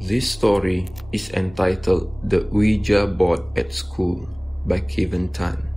This story is entitled The Ouija Board at School by Kevin Tan.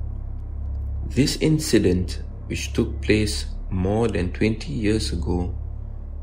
This incident, which took place more than 20 years ago,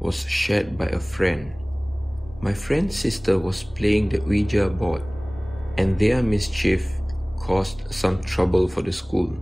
was shared by a friend. My friend's sister was playing the Ouija board, and their mischief caused some trouble for the school.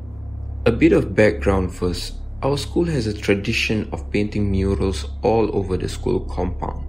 A bit of background first. Our school has a tradition of painting murals all over the school compound.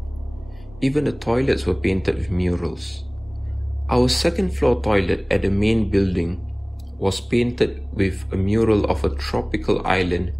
Even the toilets were painted with murals. Our second floor toilet at the main building was painted with a mural of a tropical island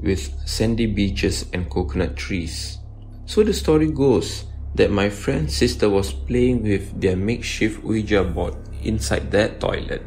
with sandy beaches and coconut trees. So the story goes that my friend's sister was playing with their makeshift Ouija board inside that toilet.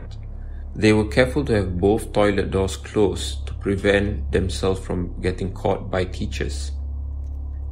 They were careful to have both toilet doors closed to prevent themselves from getting caught by teachers.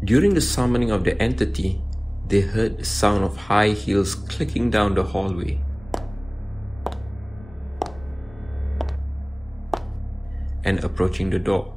During the summoning of the entity, they heard the sound of high heels clicking down the hallway. and approaching the door.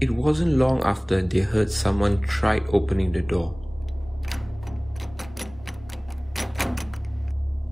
It wasn't long after they heard someone try opening the door.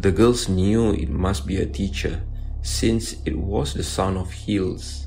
The girls knew it must be a teacher since it was the sound of heels.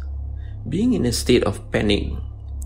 Being in a state of panic,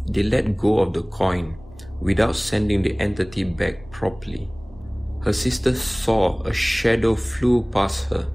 they let go of the coin without sending the entity back properly. Her sister saw a shadow flew past her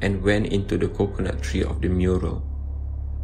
and went into the coconut tree of the mural.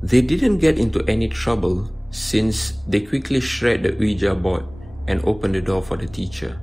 They didn't get into any trouble since they quickly shred the Ouija board and opened the door for the teacher.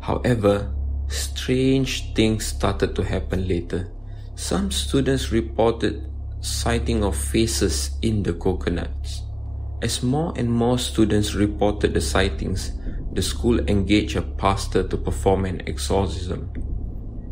However, strange things started to happen later. Some students reported sighting of faces in the coconuts. As more and more students reported the sightings, the school engaged a pastor to perform an exorcism.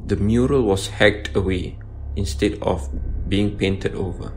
The mural was hacked away instead of being painted over.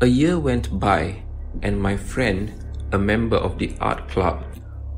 A year went by, and my friend, a member of the art club,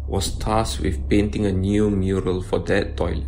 was tasked with painting a new mural for that toilet.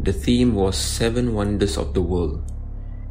The theme was Seven Wonders of the World.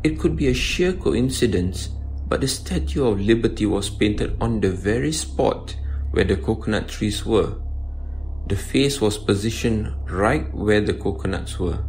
It could be a sheer coincidence, but the Statue of Liberty was painted on the very spot where the coconut trees were. The face was positioned right where the coconuts were.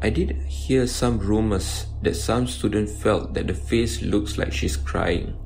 I did hear some rumors that some students felt that the face looks like she's crying.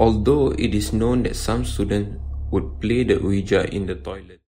Although it is known that some students would play the Ouija in the toilet.